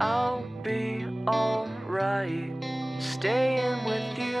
I'll be alright. Staying with you,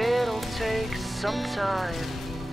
it'll take some time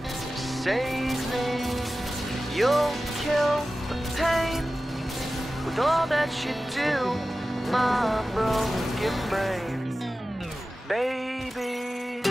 to save me. You'll kill the pain with all that you do, my broken brain, baby.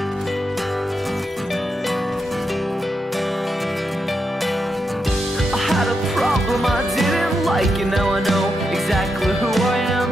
I had a problem I didn't like, and now I know exactly who I am.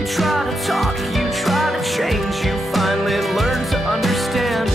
You try to talk, you try to change, you finally learn to understand.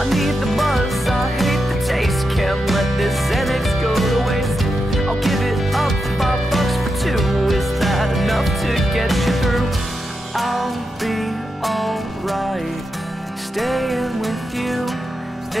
I need the buzz, I hate the taste, can't let this Xanax go to waste. I'll give it up, five bucks for two. Is that enough to get you through? I'll be alright, staying with you.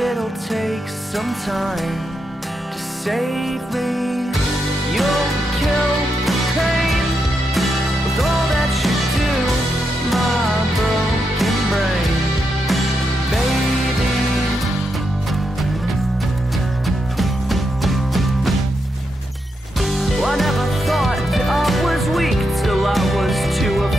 It'll take some time to save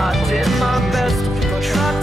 I did my best.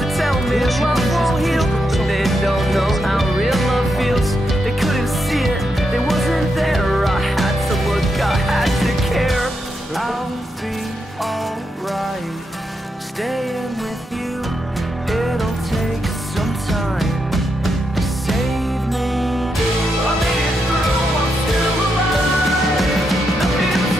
To tell me love won't heal, they don't know how real love feels. They couldn't see it. Wasn't there. I had to look. I had to care. I'll be alright. Staying with you.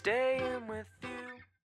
That